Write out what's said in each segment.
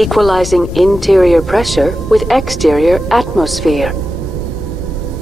equalizing interior pressure with exterior atmosphere.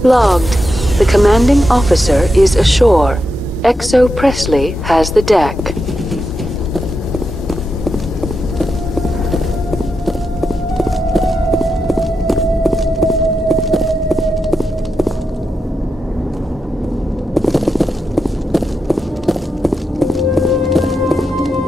Logged. The commanding officer is ashore. XO Pressly has the deck.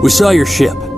We saw your ship.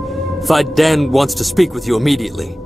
Fai Dan wants to speak with you immediately.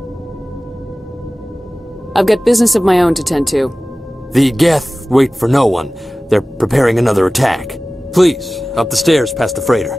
I've got business of my own to tend to. The Geth wait for no one. They're preparing another attack. Please, up the stairs past the freighter.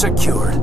Secured.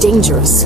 Dangerous.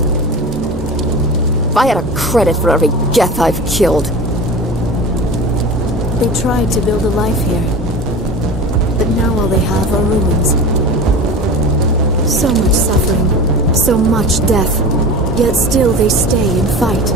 If I had a credit for every Geth I've killed. They tried to build a life here. But now all they have are ruins. So much suffering, so much death. Yet still they stay and fight.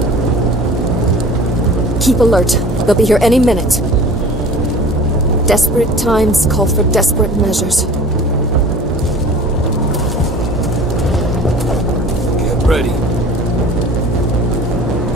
Keep alert. They'll be here any minute. Desperate times call for desperate measures. Get ready.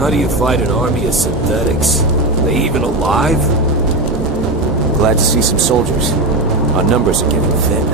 How do you fight an army of synthetics? Are they even alive? Glad to see some soldiers. Our numbers are getting thin.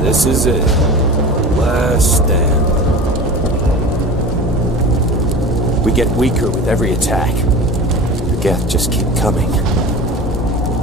This is it. Last stand. We get weaker with every attack. The Geth just keep coming.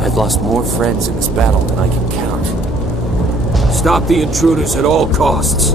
I've lost more friends in this battle than I can count. Stop the intruders at all costs.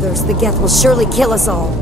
Thirst. The Geth will surely kill us all.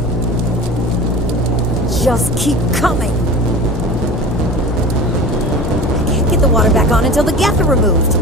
Just keep coming. I can't get the water back on until the Geth are removed.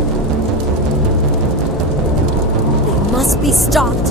They must be stopped.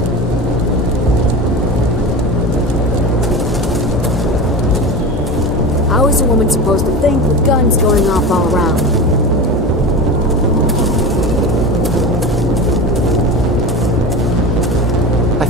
How is a woman supposed to think with guns going off all around?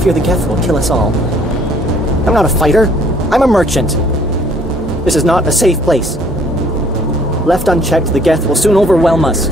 Fear the Geth will kill us all. I'm not a fighter. I'm a merchant. This is not a safe place. Left unchecked, the Geth will soon overwhelm us.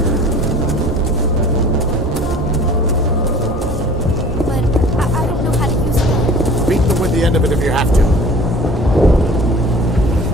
But I, I don't know how to use it. Beat them with the end of it if you have to.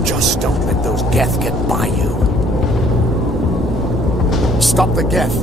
Just don't let those Geth get by you. Stop the Geth.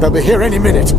They'll be here any minute.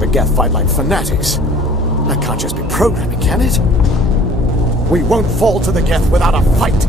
The Geth fight like fanatics. That can't just be programming, can it? We won't fall to the Geth without a fight.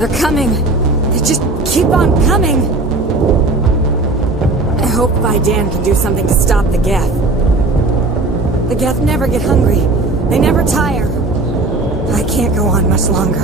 They're coming. They just keep on coming. I hope Fai Dan can do something to stop the Geth. The Geth never get hungry. They never tire. I can't go on much longer.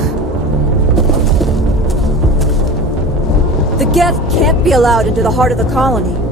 The Geth can't be allowed into the heart of the colony.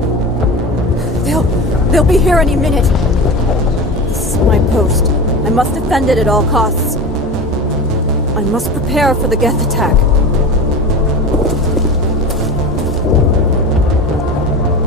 They'll... be here any minute. This is my post. I must defend it at all costs. I must prepare for the Geth attack.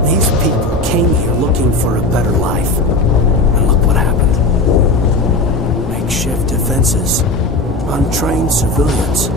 These people came here looking for a better life. And look what happened. Makeshift defenses. Untrained civilians.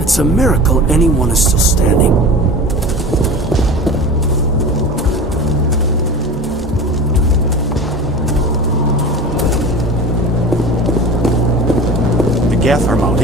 It's a miracle anyone is still standing.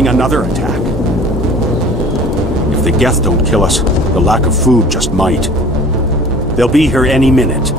Another attack. If the Geth don't kill us, the lack of food just might. They'll be here any minute.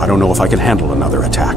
I don't know if I can handle another attack.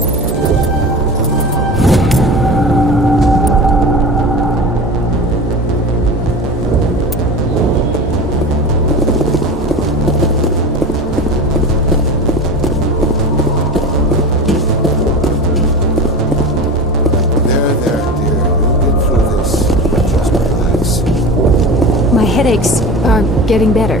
Getting better.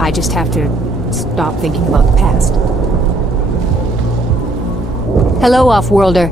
I just have to stop thinking about the past. Hello, Off-Worlder.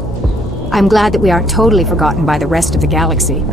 I'm glad that we aren't totally forgotten by the rest of the galaxy.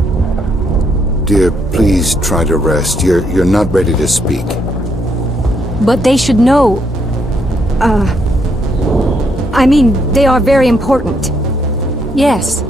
Dear, please try to rest. You're you're not ready to speak. But they should know... Uh... I mean, they are very important. Yes.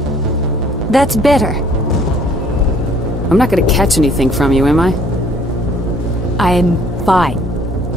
That's better. I'm not gonna catch anything from you, am I? I'm fine.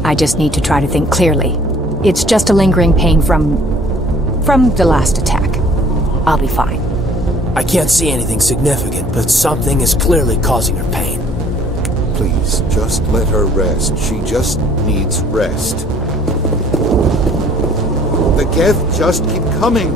I just need to try to think clearly. It's just a lingering pain from... from the last attack. I'll be fine. I can't see anything significant, but something is clearly causing her pain. Please, just let her rest. She just needs rest. The Geth just keep coming.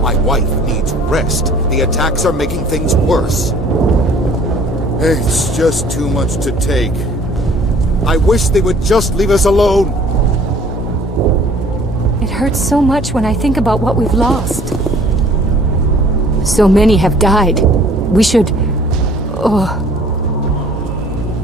My wife needs rest. The attacks are making things worse. It's just too much to take. I wish they would just leave us alone. It hurts so much when I think about what we've lost. So many have died. We should... Oh...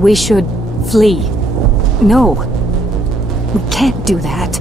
We should flee. No. We can't do that.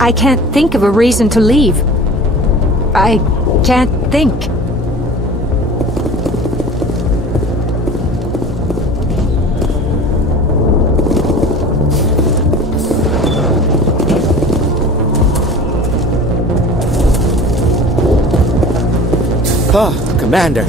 I can't think of a reason to leave. I can't think. Commander.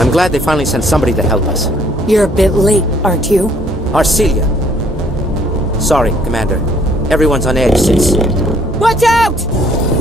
I'm glad they finally sent somebody to help us. You're a bit late, aren't you? Arcelia. Sorry, Commander. Everyone's on edge since... Watch out!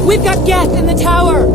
We've got Geth in the tower!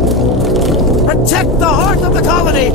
Protect the heart of the colony!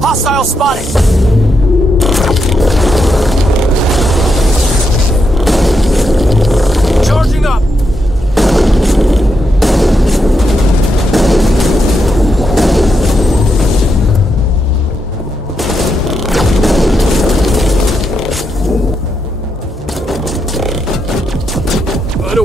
Hostile spotted!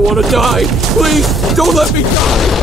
Want to die. Please, don't let me die.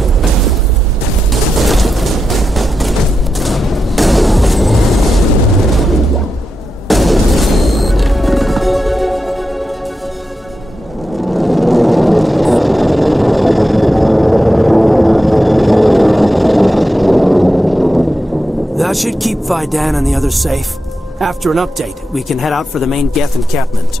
Keep Fai Dan and the others safe. After an update, we can head out for the main Geth encampment.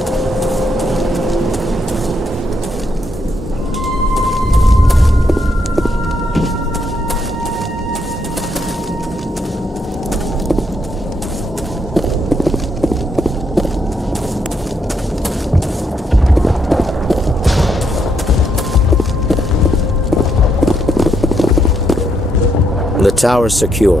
Tower's secure.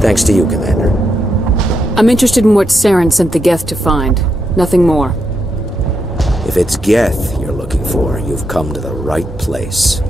Thanks to you, Commander. I'm interested in what Saren sent the Geth to find. Nothing more. If it's Geth you're looking for, you've come to the right place.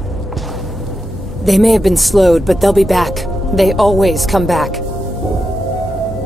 They may have been slowed, but they'll be back. They always come back.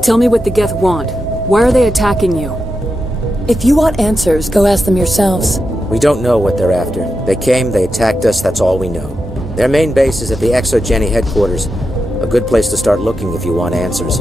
Tell me what the Geth want. Why are they attacking you? If you want answers, go ask them yourselves. We don't know what they're after. They came, they attacked us, that's all we know. Their main base is at the ExoGeni headquarters. A good place to start looking if you want answers.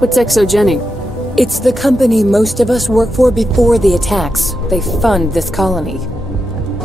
What's ExoGeni? It's the company most of us work for before the attacks. They fund this colony.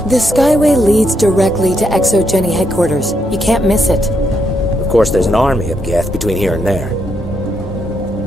The Skyway leads directly to ExoGeni headquarters. You can't miss it. Of course, there's an army of Geth between here and there.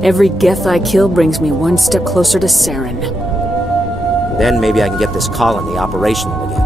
Every Geth I kill brings me one step closer to Saren. Then maybe I can get this colony operational again.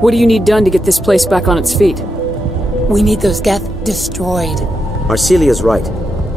What do you need done to get this place back on its feet? We need those Geth destroyed. Marcelia's right.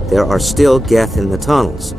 There are still Geth in the tunnels.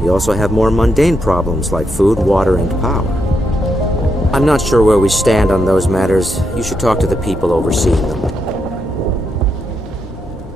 We also have more mundane problems like food, water, and power. I'm not sure where we stand on those matters. You should talk to the people overseeing them.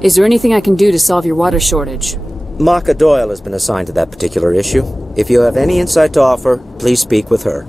Is there anything I can do to solve your water shortage? Maka Doyle has been assigned to that particular issue. If you have any insight to offer, please speak with her.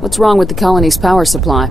What's wrong with the colony's power supply?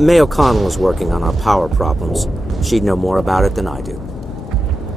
May O'Connell is working on our power problems. She'd know more about it than I do.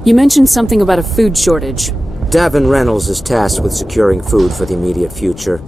You mentioned something about a food shortage. Davin Reynolds is tasked with securing food for the immediate future.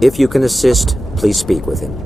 If you can assist, please speak with him.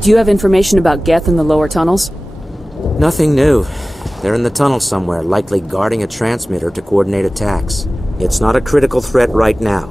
Do you have information about Geth in the lower tunnels? Nothing new. They're in the tunnel somewhere, likely guarding a transmitter to coordinate attacks. It's not a critical threat right now,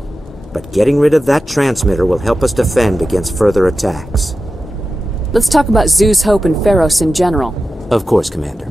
but getting rid of that transmitter will help us defend against further attacks. Let's talk about Zhu's Hope and Feros in general. Of course, Commander.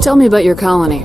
Tell me about your colony.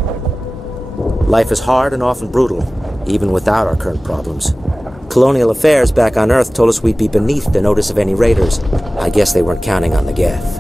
Life is hard and often brutal, even without our current problems. Colonial affairs back on Earth told us we'd be beneath the notice of any raiders. I guess they weren't counting on the Geth.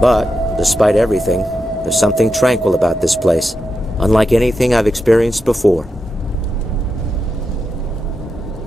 But, despite everything, there's something tranquil about this place, unlike anything I've experienced before.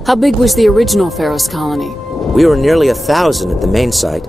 How big was the original Feros colony? We were nearly a thousand at the main site,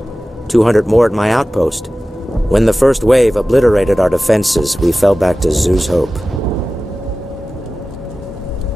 200 more at my outpost. When the first wave obliterated our defenses, we fell back to Zhu's Hope.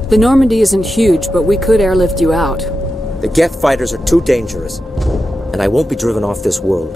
The Normandy isn't huge, but we could airlift you out. The Geth fighters are too dangerous, and I won't be driven off this world.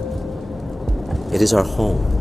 It is our home.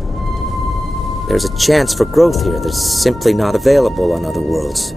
There's a chance for growth here that's simply not available on other worlds.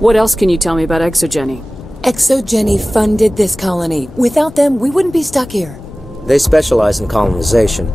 What else can you tell me about ExoGeni? ExoGeni funded this colony. Without them, we wouldn't be stuck here. They specialize in colonization.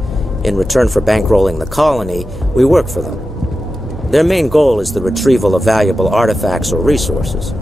In return for bankrolling the colony, we work for them. Their main goal is the retrieval of valuable artifacts or resources.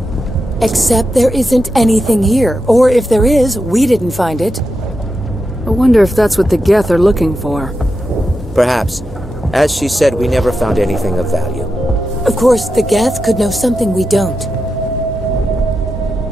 Except there isn't anything here. Or if there is, we didn't find it. I wonder if that's what the Geth are looking for. Perhaps. As she said, we never found anything of value. Of course, the Geth could know something we don't.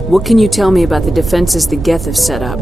What can you tell me about the defenses the Geth have set up?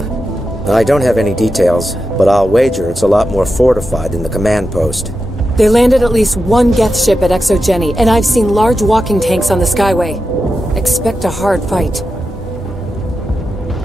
I don't have any details, but I'll wager it's a lot more fortified than the command post. They landed at least one Geth ship at ExoGeni, and I've seen large walking tanks on the Skyway. Expect a hard fight.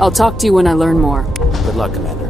I'll talk to you when I learn more. Good luck, Commander.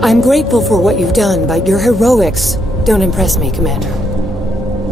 I'm grateful for what you've done, but your heroics don't impress me, Commander.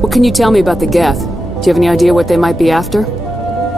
What can you tell me about the Geth? Do you have any idea what they might be after?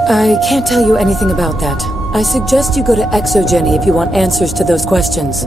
I can't tell you anything about that. I suggest you go to ExoGeni if you want answers to those questions.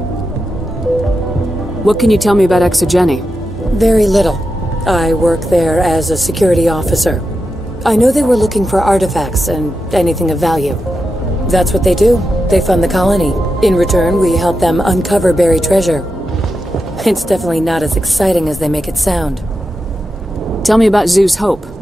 What can you tell me about ExoGeni? Very little. I work there as a security officer. I know they were looking for artifacts and anything of value. That's what they do. They fund the colony. In return, we help them uncover buried treasure. It's definitely not as exciting as they make it sound. Tell me about Zhu's Hope.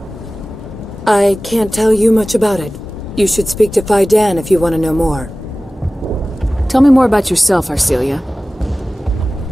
I can't tell you much about it. You should speak to Fai Dan if you want to know more. Tell me more about yourself, Arcelia.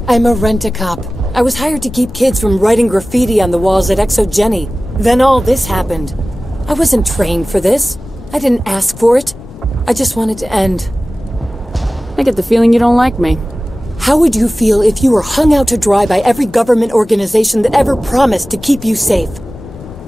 I'm a rent-a-cop. I was hired to keep kids from writing graffiti on the walls at ExoGeni. Then all this happened. I wasn't trained for this. I didn't ask for it. I just wanted to end. I get the feeling you don't like me. How would you feel if you were hung out to dry by every government organization that ever promised to keep you safe?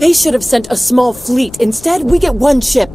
They should have sent a small fleet. Instead, we get one ship.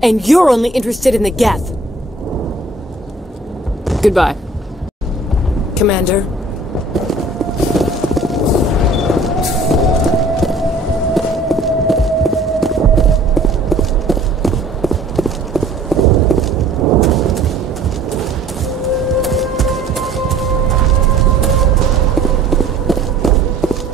And you're only interested in the Geth. Goodbye. Commander.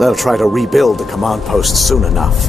They'll try to rebuild the command post soon enough.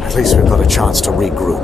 At least we've got a chance to regroup.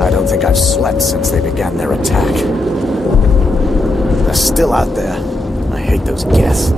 I don't think I've slept since they began their attack. They're still out there. I hate those Geth.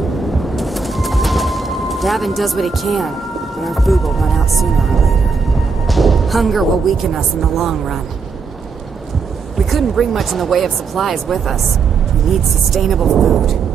Davin does what he can, but our food will run out sooner or later. Hunger will weaken us in the long run. We couldn't bring much in the way of supplies with us. We need sustainable food.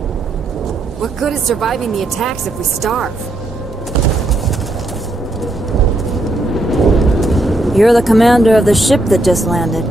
What good is surviving the attacks if we starve? You're the commander of the ship that just landed.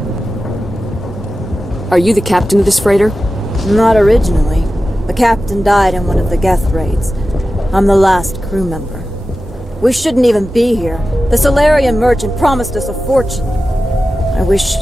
Are you the captain of this freighter? Not originally. The captain died in one of the Geth raids. I'm the last crew member. We shouldn't even be here. The Salarian merchant promised us a fortune. I wish...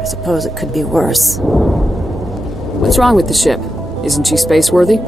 I suppose it could be worse. What's wrong with the ship? Isn't she space-worthy?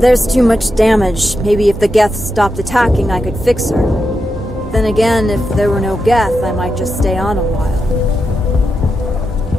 There's too much damage. Maybe if the Geth stopped attacking, I could fix her. Then again, if there were no Geth, I might just stay on a while.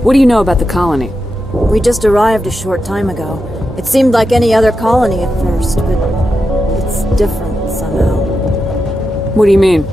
What do you know about the colony? We just arrived a short time ago. It seemed like any other colony at first, but it's different somehow. What do you mean?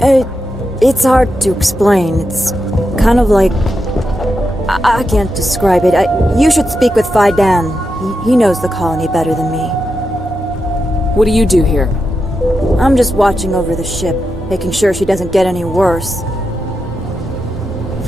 It, it's hard to explain. It's kind of like I, can't describe it. I, you should speak with Fai Dan. He, he knows the colony better than me. What do you do here? I'm just watching over the ship, making sure she doesn't get any worse.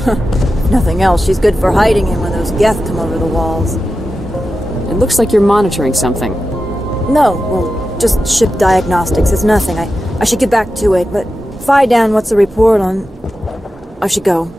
Nothing else, she's good for hiding in when those Geth come over the walls. It looks like you're monitoring something. No, well, just ship diagnostics. It's nothing. I, I should get back to it, but Fai Dan, what's the report on... I should go.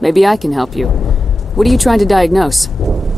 Maybe I can help you. What are you trying to diagnose?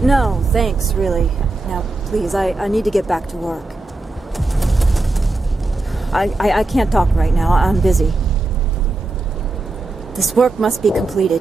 No, thanks, really. Now, please, I, I need to get back to work. I, I, I can't talk right now. I'm busy. This work must be completed.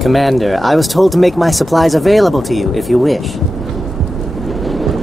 Commander, I was told to make my supplies available to you if you wish.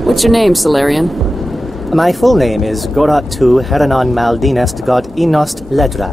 What's your name, Salarian? My full name is Gorat Tu Heranon Maldinest Got Inost Ledra.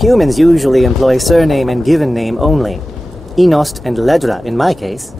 Humans usually employ surname and given name only. Inost and Ledra in my case.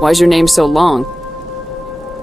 Why's your name so long?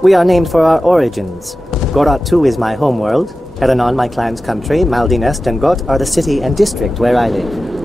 We are named for our origins. Gorat Tu is my homeworld, Heranon my clan's country, Maldinest and Got are the city and district where I live.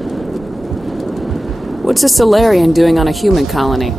What's a Salarian doing on a human colony?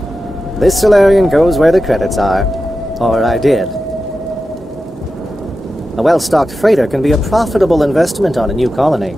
This Salarian goes where the credits are. Or I did. A well-stocked freighter can be a profitable investment on a new colony.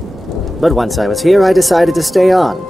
But once I was here, I decided to stay on.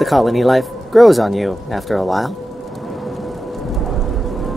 The colony life grows on you after a while.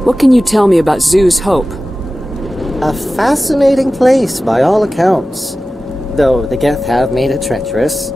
What can you tell me about Zhu's Hope? A fascinating place by all accounts. Though the Geth have made it treacherous.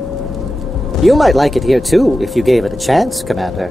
You might like it here too, if you gave it a chance, Commander.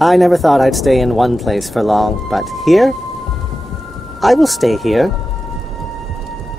I never thought I'd stay in one place for long, but here? I will stay here.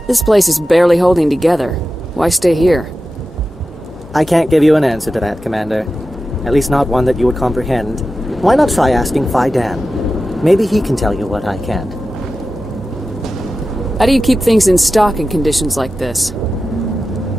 This place is barely holding together. Why stay here? I can't give you an answer to that, Commander. At least not one that you would comprehend. Why not try asking Fai Dan? Maybe he can tell you what I can't. How do you keep things in stock in conditions like this?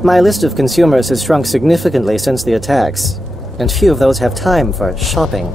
My list of consumers has shrunk significantly since the attacks, and few of those have time for shopping.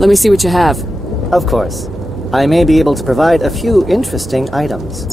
Let me see what you have. Of course. I may be able to provide a few interesting items.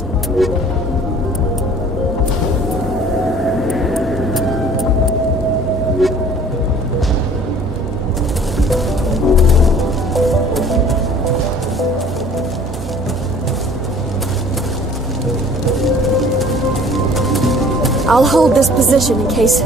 I'll hold this position in case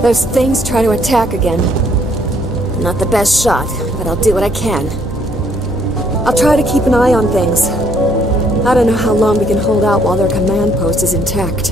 those things try to attack again. Not the best shot, but I'll do what I can. I'll try to keep an eye on things. I don't know how long we can hold out while their command post is intact.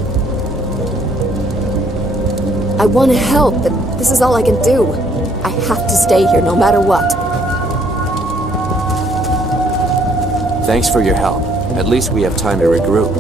I want to help, but this is all I can do. I have to stay here no matter what. Thanks for your help. At least we have time to regroup.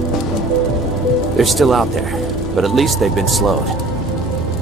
They're still out there, but at least they've been slowed.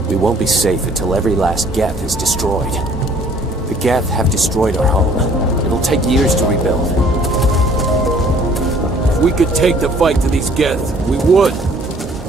We won't be safe until every last Geth is destroyed. The Geth have destroyed our home. It'll take years to rebuild. If we could take the fight to these Geth, we would.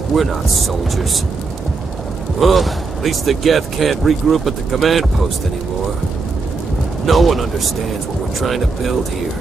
We're not soldiers. Well, at least the Geth can't regroup at the command post anymore. No one understands what we're trying to build here.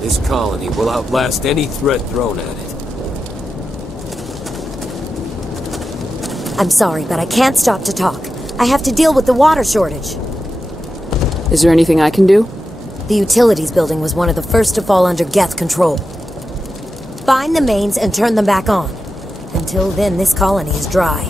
This colony will outlast any threat thrown at it. I'm sorry, but I can't stop to talk. I have to deal with the water shortage. Is there anything I can do? The utilities building was one of the first to fall under Geth control. Find the mains and turn them back on. Until then, this colony is dry.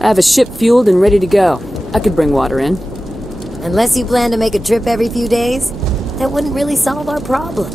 I have a ship fueled and ready to go. I could bring water in. Unless you plan to make a trip every few days, that wouldn't really solve our problem.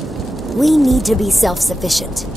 We need to be self-sufficient.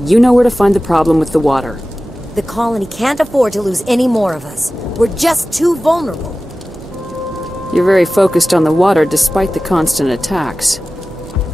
You know where to find the problem with the water. The colony can't afford to lose any more of us. We're just too vulnerable. You're very focused on the water despite the constant attacks.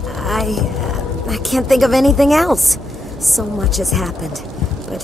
I... Uh, I can't think of anything else. So much has happened, but...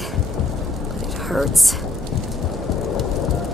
but it hurts.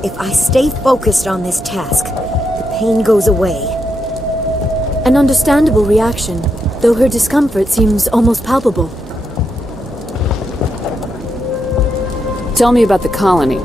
If I stay focused on this task, the pain goes away. An understandable reaction, though her discomfort seems almost palpable. Tell me about the colony.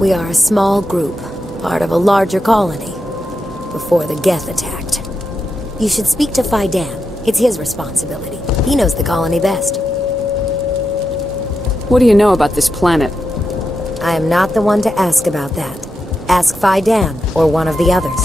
We are a small group, part of a larger colony, before the Geth attacked. You should speak to Fai Dan. It's his responsibility. He knows the colony best. What do you know about this planet? I am not the one to ask about that. Ask Fai Dan, or one of the others.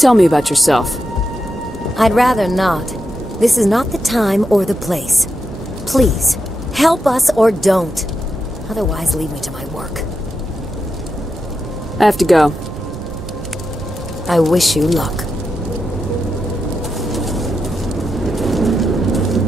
Tell me about yourself. I'd rather not. This is not the time or the place. Please, help us or don't. Otherwise, leave me to my work. I have to go. I wish you luck.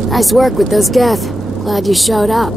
Nice work with those Geth. Glad you showed up.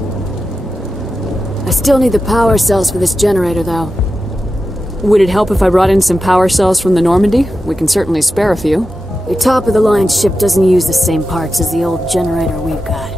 I still need the power cells for this generator, though. Would it help if I brought in some power cells from the Normandy? We can certainly spare a few. Your top-of-the-line ship doesn't use the same parts as the old generator we've got.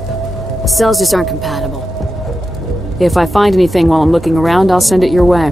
The cells just aren't compatible. If I find anything while I'm looking around, I'll send it your way.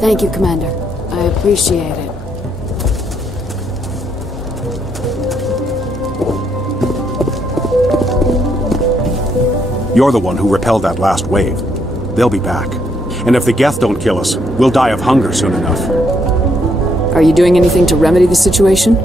Thank you, Commander. I appreciate it. You're the one who repelled that last wave. They'll be back. And if the Geth don't kill us, we'll die of hunger soon enough. Are you doing anything to remedy the situation?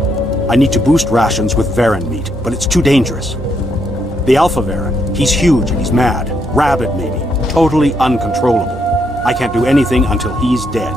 I need to boost rations with Varren meat, but it's too dangerous. The Alpha Varren, he's huge and he's mad. Rabid, maybe. Totally uncontrollable. I can't do anything until he's dead.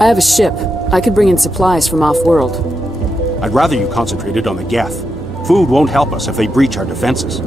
I have a ship. I could bring in supplies from off-world. I'd rather you concentrated on the Geth. Food won't help us if they breach our defenses.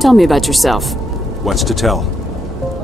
Tell me about yourself. What's to tell?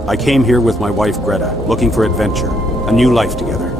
I came here with my wife Greta, looking for adventure, a new life together.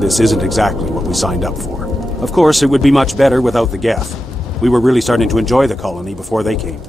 This isn't exactly what we signed up for. Of course, it would be much better without the Geth. We were really starting to enjoy the colony before they came.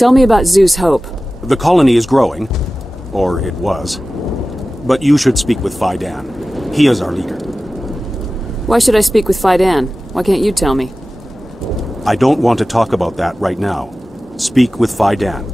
Tell me about Zhu's Hope. The colony is growing. Or it was. But you should speak with Fai Dan. He is our leader. Why should I speak with Fai Dan? Why can't you tell me? I don't want to talk about that right now. Speak with Fai Dan.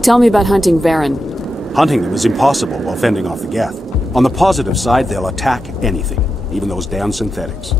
Tell me about hunting Varren. Hunting them is impossible while fending off the Geth. On the positive side, they'll attack anything, even those damn synthetics.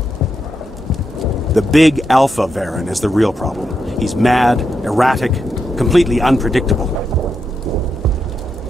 The big Alpha Varren is the real problem. He's mad, erratic, completely unpredictable.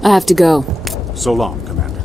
I have to go. So long, Commander.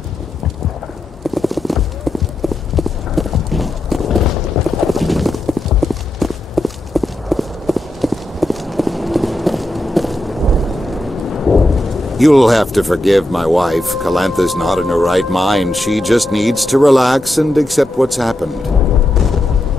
You'll have to forgive my wife. Calantha's not in her right mind. She just needs to relax and accept what's happened.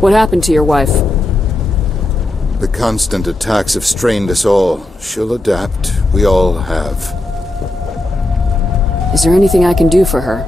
What happened to your wife? The constant attacks have strained us all. She'll adapt. We all have. Is there anything I can do for her?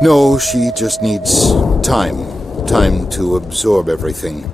No, she just needs time. Time to absorb everything.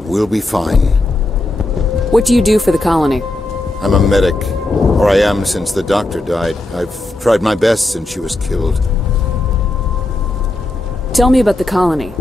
We'll be fine. What do you do for the colony? I'm a medic. Or I am since the doctor died. I've tried my best since she was killed. Tell me about the colony.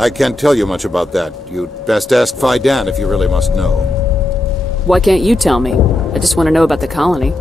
I can't tell you much about that. You'd best ask Fai Dan if you really must know. Why can't you tell me? I just want to know about the colony.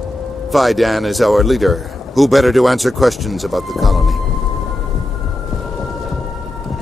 Fai Dan is our leader. Who better to answer questions about the colony?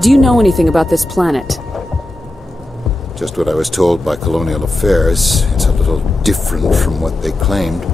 Do you know anything about this planet? Just what I was told by Colonial Affairs. It's a little different from what they claimed.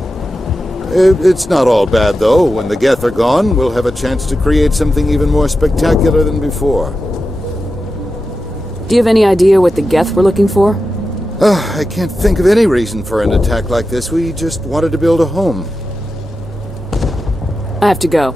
It's not all bad, though. When the Geth are gone, we'll have a chance to create something even more spectacular than before. Do you have any idea what the Geth were looking for? Uh, I can't think of any reason for an attack like this. We just wanted to build a home. I have to go.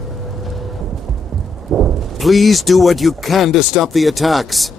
Please do what you can to stop the attacks.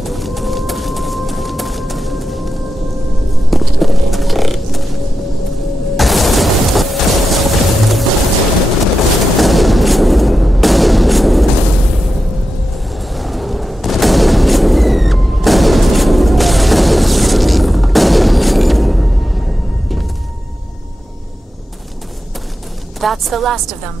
That's the last of them.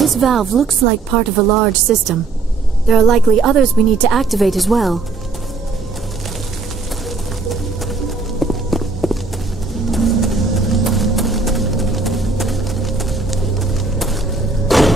This valve looks like part of a large system. There are likely others we need to activate as well.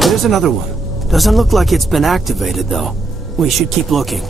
There's another one. Doesn't look like it's been activated, though. We should keep looking.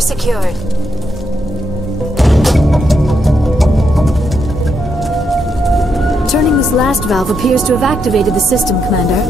Sector secured. Turning this last valve appears to have activated the system, Commander.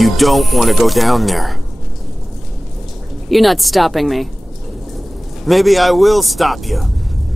You don't want to go down there. You're not stopping me. Maybe I will stop you.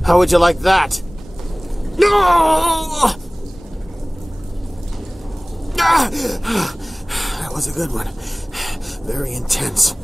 How would you like that? No! That was a good one. Very intense.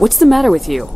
What's the matter with you?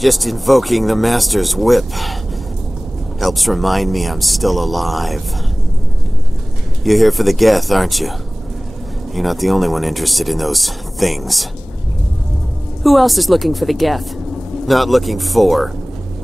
Just invoking the Master's whip helps remind me I'm still alive. You're here for the Geth, aren't you? You're not the only one interested in those things. Who else is looking for the Geth? Not looking for,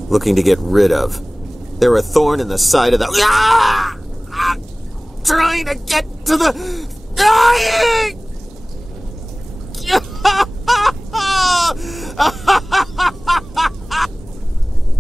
looking to get rid of. They're a thorn in the side of the. Ah! Ah! Trying to get to the. Dying!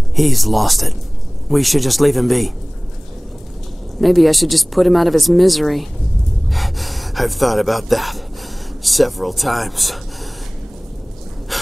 He's lost it. We should just leave him be. Maybe I should just put him out of his misery. I've thought about that several times.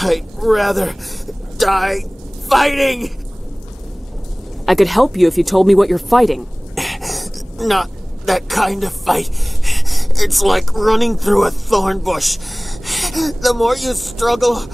I'd rather die fighting! I could help you if you told me what you're fighting. Not that kind of fight. It's like running through a thorn bush. The more you struggle,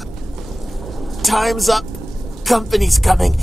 time's up. Company's coming.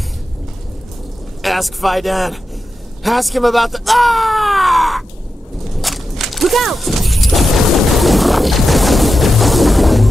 Ask Fai Dan. Ask him about the. Ah! Look out!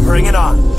Bring it on.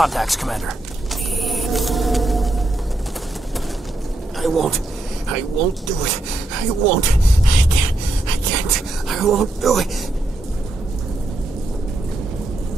Contacts, Commander. I won't. I won't do it. I won't. I can't. I can't. I won't do it.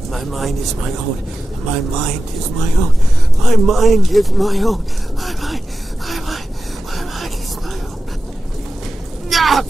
My mind is my own. My mind is my own. My mind is my own. My mind. My mind. My mind is my own. Ah!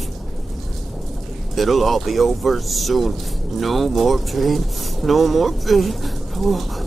It'll all be over soon. No more pain. No more pain. No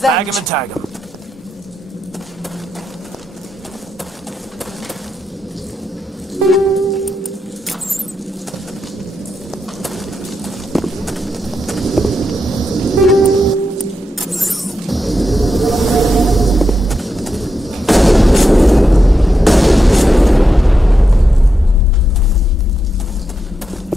It. Bag him and tag him.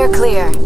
Perimeter clear.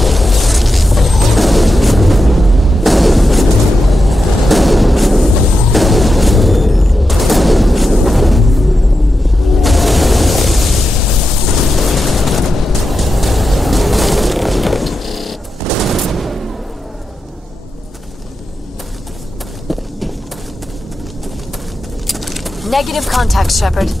Contact, Shepard.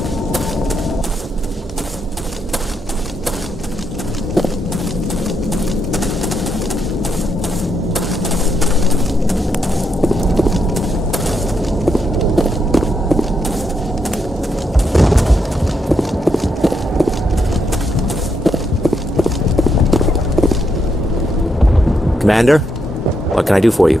Commander, what can I do for you?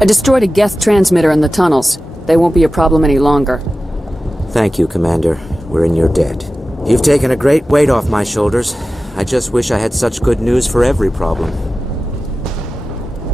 I destroyed a Geth transmitter in the tunnels. They won't be a problem any longer. Thank you, Commander. We're in your debt. You've taken a great weight off my shoulders. I just wish I had such good news for every problem.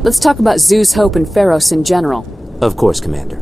Let's talk about Zhu's Hope, and Feros in general. Of course, Commander.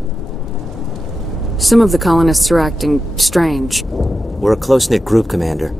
Some of the colonists are acting strange. We're a close-knit group, Commander.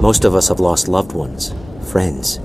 Most of us have lost loved ones, friends.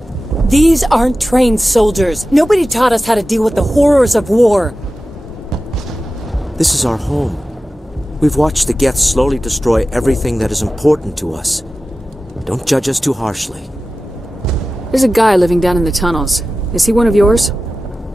These aren't trained soldiers. Nobody taught us how to deal with the horrors of war. This is our home. We've watched the Geth slowly destroy everything that is important to us. Don't judge us too harshly. There's a guy living down in the tunnels. Is he one of yours?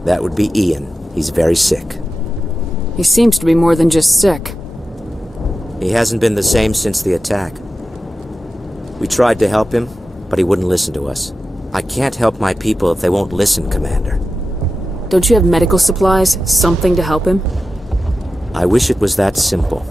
That would be Ian. He's very sick. He seems to be more than just sick. He hasn't been the same since the attack. We tried to help him, but he wouldn't listen to us. I can't help my people if they won't listen, Commander. Don't you have medical supplies? Something to help him? I wish it was that simple.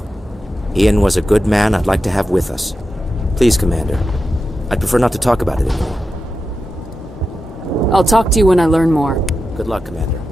Ian was a good man I'd like to have with us. Please, Commander. I'd prefer not to talk about it anymore. I'll talk to you when I learn more. Good luck, Commander.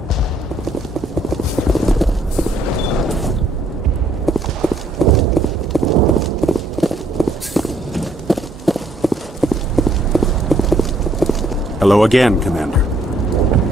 Hello again, Commander.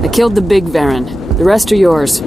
I killed the big Varren. The rest are yours.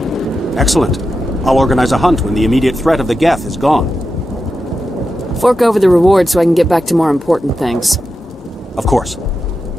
Excellent. I'll organize a hunt when the immediate threat of the Geth is gone. Fork over the reward so I can get back to more important things. Of course.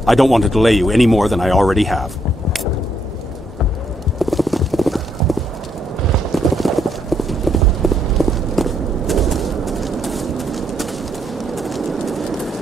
I don't want to delay you any more than I already have.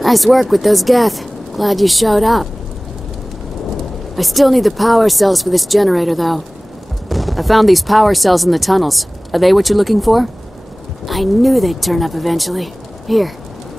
Nice work with those Geth. Glad you showed up. I still need the power cells for this generator, though. I found these power cells in the tunnels. Are they what you're looking for? I knew they'd turn up eventually. Here,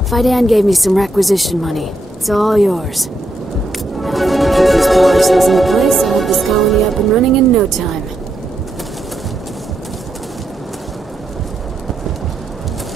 Fai Dan gave me some requisition money. It's all yours. Now, these power cells in place, I'll have this colony up and running in no time.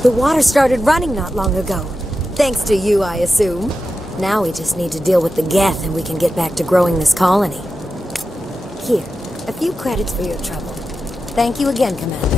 The water started running not long ago. Thanks to you, I assume. Now we just need to deal with the Geth and we can get back to growing this colony. Here, a few credits for your trouble. Thank you again, Commander.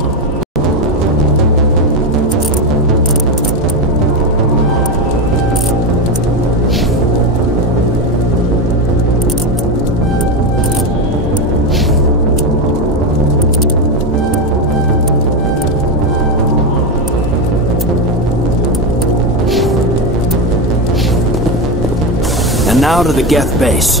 Now to the Geth base.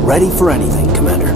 Ready for anything, Commander.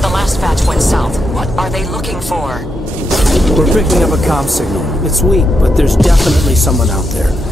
The last batch went south. What are they looking for? We're picking up a comm signal. It's weak, but there's definitely someone out there.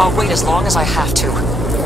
I'll wait as long as I have to.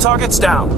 Targets down.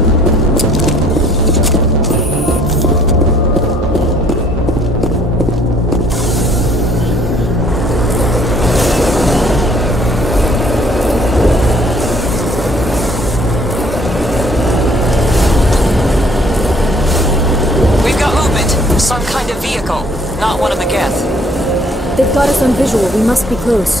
They've got us on visual. We must be close.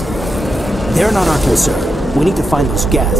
They're not our concern. We need to find those Geth.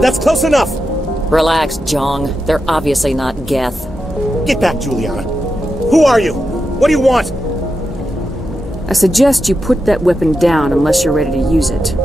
That's close enough! Relax, Jeong. They're obviously not Geth. Get back, Juliana. Who are you? What do you want? I suggest you put that weapon down unless you're ready to use it.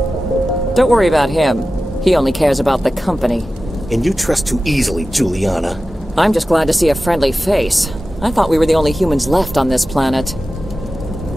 Don't worry about him. He only cares about the company. And you trust too easily, Juliana. I'm just glad to see a friendly face. I thought we were the only humans left on this planet.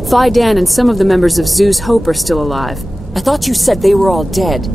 Fai Dan and some of the members of Zhu's Hope are still alive. I thought you said they were all dead.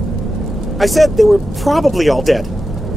I said they were probably all dead.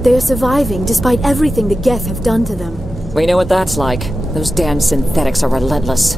They're surviving despite everything the Geth have done to them. We know what that's like. Those damn synthetics are relentless.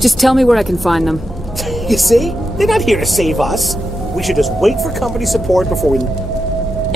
Just tell me where I can find them. You see? They're not here to save us. We should just wait for company support before we...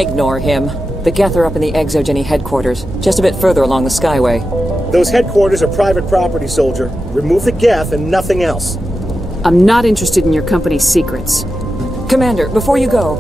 Ignore him. The Geth are up in the ExoGeni headquarters, just a bit further along the Skyway. Those headquarters are private property, soldier. Remove the Geth and nothing else. I'm not interested in your company's secrets. Commander, before you go,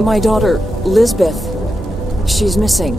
my daughter, Lizbeth, she's missing.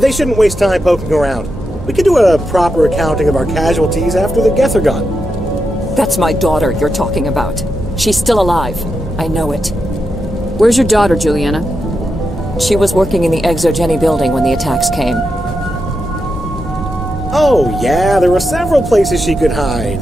They shouldn't waste time poking around. We can do a proper accounting of our casualties after the Geth are. That's my daughter you're talking about. She's still alive. I know it. Where's your daughter, Juliana? She was working in the ExoGeni building when the attacks came. Oh, yeah, there were several places she could hide.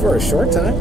For a short time.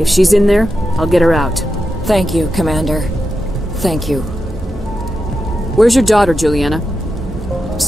If she's in there, I'll get her out. Thank you, Commander. Thank you. Where's your daughter, Juliana?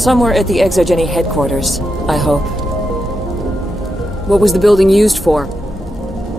Somewhere at the ExoGeni headquarters, I hope. What was the building used for?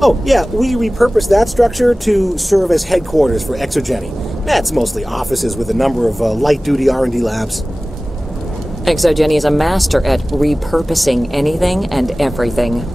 Oh, yeah, we repurposed that structure to serve as headquarters for ExoGeni. That's mostly offices with a number of uh, light-duty R&D labs. ExoGeni is a master at repurposing anything and everything.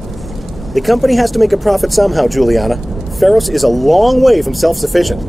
The company has to make a profit somehow, Juliana. Feros is a long way from self-sufficient.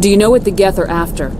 Do you know what the Geth are after?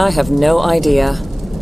I have no idea.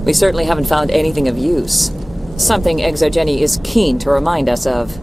We certainly haven't found anything of use. Something ExoGeni is keen to remind us of.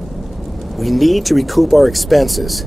We need to recoup our expenses.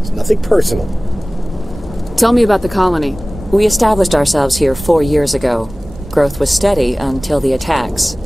It's nothing personal. Tell me about the colony. We established ourselves here four years ago. Growth was steady until the attacks.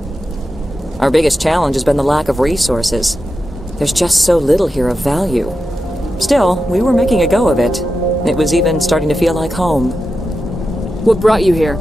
Our biggest challenge has been the lack of resources. There's just so little here of value. Still, we were making a go of it. It was even starting to feel like home. What brought you here?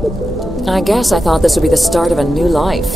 I guess I thought this would be the start of a new life.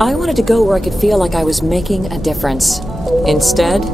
I wanted to go where I could feel like I was making a difference. Instead,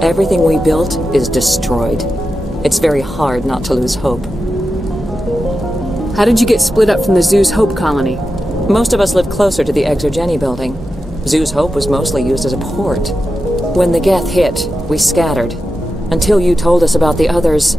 everything we built is destroyed. It's very hard not to lose hope. How did you get split up from the Zhu's Hope colony? Most of us lived closer to the ExoGeni building. Zhu's Hope was mostly used as a port. When the Geth hit, we scattered. Until you told us about the others,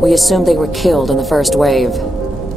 we assumed they were killed in the first wave.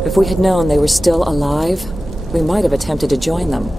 If we had known they were still alive, we might have attempted to join them.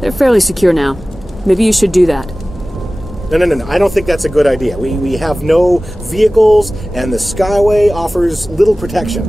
They're fairly secure now. Maybe you should do that. No, no, no, no. I don't think that's a good idea. We, we have no vehicles, and the Skyway offers little protection.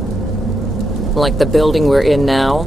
Like the building we're in now?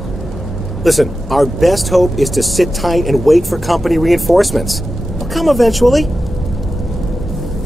Listen, our best hope is to sit tight and wait for company reinforcements. They'll come eventually.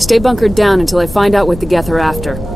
Stay bunkered down until I find out what the Geth are after.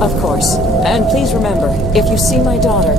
Of course. And please remember, if you see my daughter...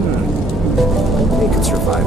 Hmm. They could survive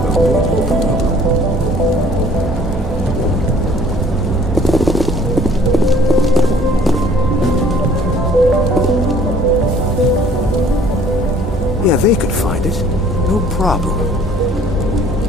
Yeah, they could find it. No problem.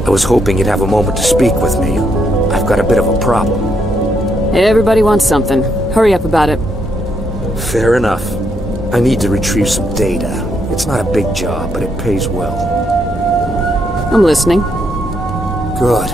I was hoping you'd have a moment to speak with me. I've got a bit of a problem. Everybody wants something. Hurry up about it. Fair enough. I need to retrieve some data. It's not a big job, but it pays well. I'm listening. Good.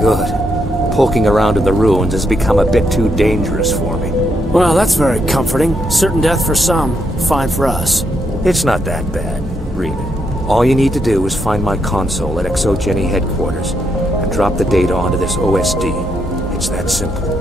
Good. Poking around in the ruins has become a bit too dangerous for me. Well, that's very comforting. Certain death for some, fine for us. It's not that bad. Read it. All you need to do is find my console at ExoGeni headquarters and drop the data onto this OSD. It's that simple.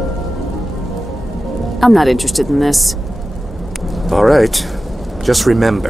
I'm not interested in this. All right. Just remember,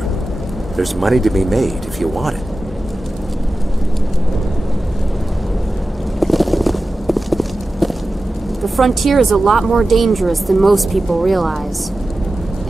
there's money to be made if you want it. The frontier is a lot more dangerous than most people realize.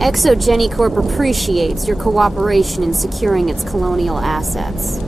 ExoGeni Corp appreciates your cooperation in securing its colonial assets.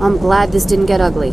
I'm glad this didn't get ugly.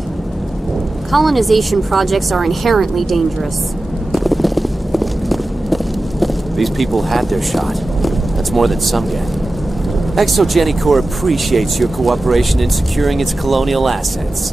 Colonization projects are inherently dangerous. These people had their shot. That's more than some get. ExoGeni Corp appreciates your cooperation in securing its colonial assets.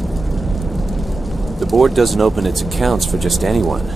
The board doesn't open its accounts for just anyone.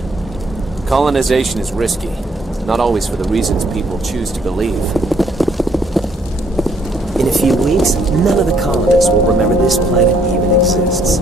Colonization is risky, not always for the reasons people choose to believe. In a few weeks, none of the colonists will remember this planet even exists.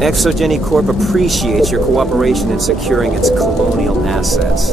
ExoGeni Corp appreciates your cooperation in securing its colonial assets.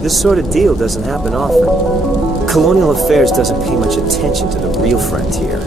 This sort of deal doesn't happen often. Colonial Affairs doesn't pay much attention to the real frontier.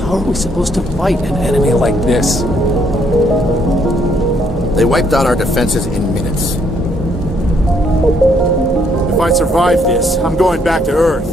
How are we supposed to fight an enemy like this? They wiped out our defenses in minutes. If I survive this, I'm going back to Earth.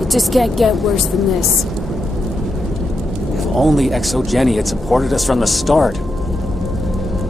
It just can't get worse than this. If only ExoGeni had supported us from the start.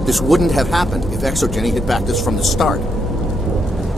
This wouldn't have happened if ExoGeni had backed us from the start.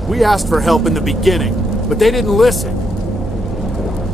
We asked for help in the beginning, but they didn't listen.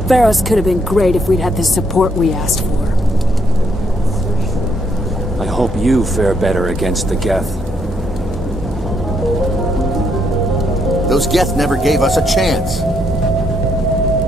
Feros could have been great if we'd had the support we asked for. I hope you fare better against the Geth. Those Geth never gave us a chance.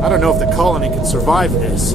I don't know if the colony can survive this.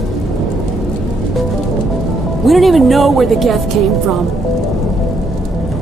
We don't even know where the Geth came from.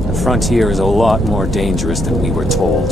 The frontier is a lot more dangerous than we were told.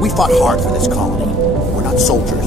We fought hard for this colony. We're not soldiers.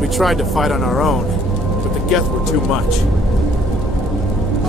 We tried to fight on our own, but the Geth were too much.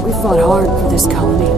We fought hard for this colony.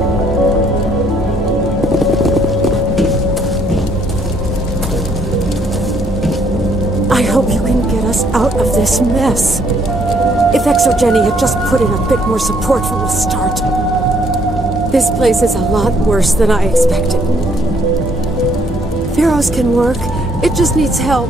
I hope you can get us out of this mess. If ExoGeni had just put in a bit more support from the start. This place is a lot worse than I expected. Feros can work. It just needs help.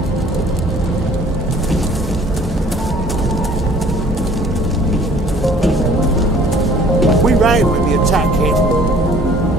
We ran when the attack hit.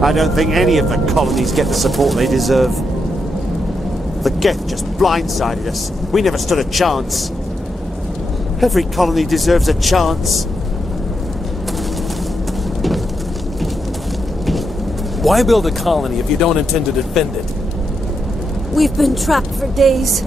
I don't think any of the colonies get the support they deserve. The Geth just blindsided us. We never stood a chance. Every colony deserves a chance. Why build a colony if you don't intend to defend it? We've been trapped for days.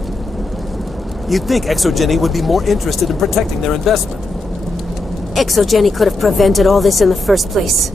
You'd think ExoGeni would be more interested in protecting their investment. ExoGeni could have prevented all this in the first place.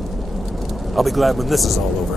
I'll be glad when this is all over.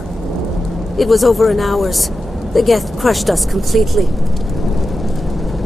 It was over in hours. The Geth crushed us completely.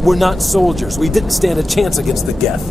We're not soldiers. We didn't stand a chance against the Geth.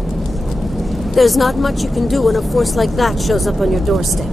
There's not much you can do when a force like that shows up on your doorstep.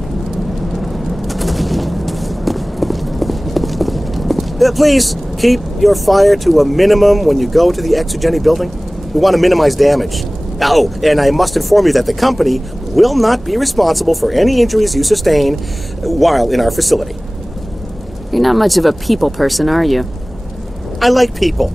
Uh, please, keep your fire to a minimum when you go to the ExoGeni building. We want to minimize damage. Oh, and I must inform you that the company will not be responsible for any injuries you sustain while in our facility. You're not much of a people person, are you? I like people.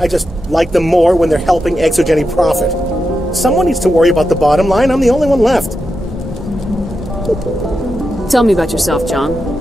I just like them more when they're helping ExoGeni profit. Someone needs to worry about the bottom line. I'm the only one left. Tell me about yourself, Jeong.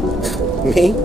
Me?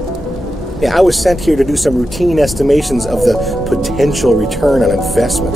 Yeah, I was sent here to do some routine estimations of the potential return on investment.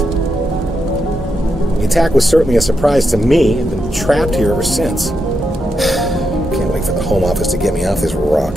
The attack was certainly a surprise to me. I've been trapped here ever since. Can't wait for the Home Office to get me off this rock.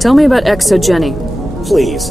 Tell me about ExoGeni. Please.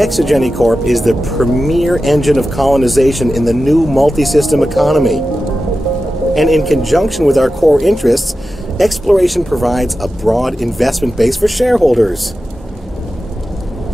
ExoGeni Corp is the premier engine of colonization in the new multi-system economy. And in conjunction with our core interests, exploration provides a broad investment base for shareholders.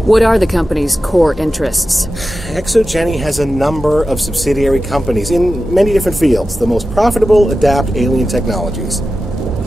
What are the company's core interests? ExoGeni has a number of subsidiary companies in many different fields. The most profitable adapt alien technologies.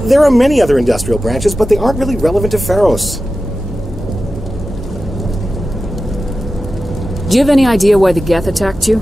There are many other industrial branches, but they aren't really relevant to Feros. Do you have any idea why the Geth attacked you?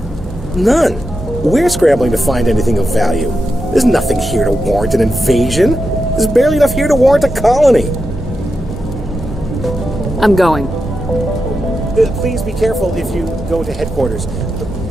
None. We're scrambling to find anything of value. There's nothing here to warrant an invasion. There's barely enough here to warrant a colony. I'm going. Uh, please be careful if you go to headquarters.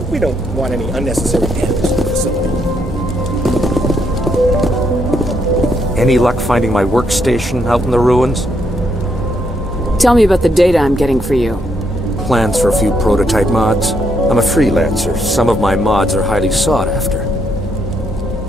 We don't want any unnecessary damage to the facility. Any luck finding my workstation out in the ruins? Tell me about the data I'm getting for you. Plans for a few prototype mods? I'm a freelancer. Some of my mods are highly sought after.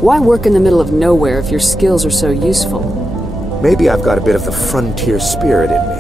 Why work in the middle of nowhere if your skills are so useful? Maybe I've got a bit of the frontier spirit in me.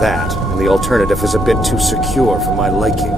That, and the alternative is a bit too secure for my liking.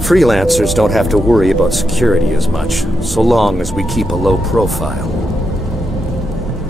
Freelancers don't have to worry about security as much, so long as we keep a low profile.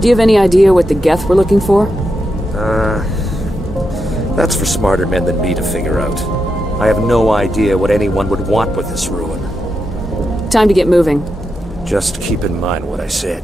Do you have any idea what the Geth were looking for? Uh, that's for smarter men than me to figure out. I have no idea what anyone would want with this ruin. Time to get moving. Just keep in mind what I said.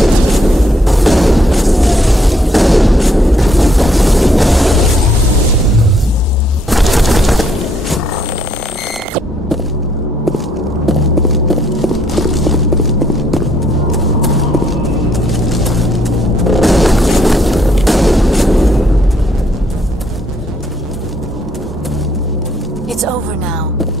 It's over now.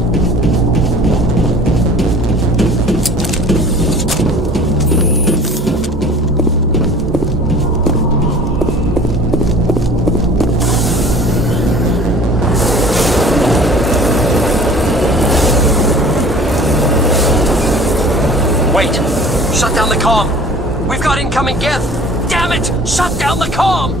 We've got! Damn it! Shut down the comm!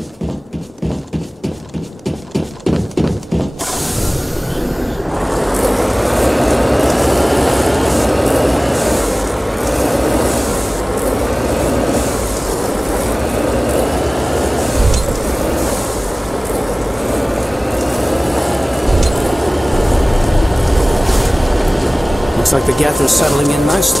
Looks like the Geth are settling in nicely.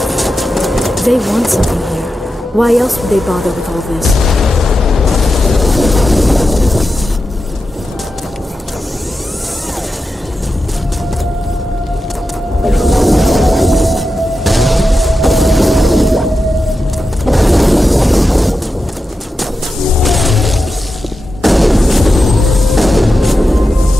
They want something here. Why else would they bother with all this?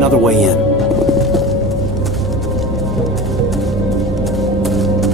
Another way in.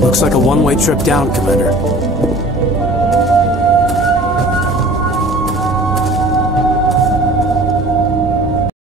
Looks like a one-way trip down, Commander.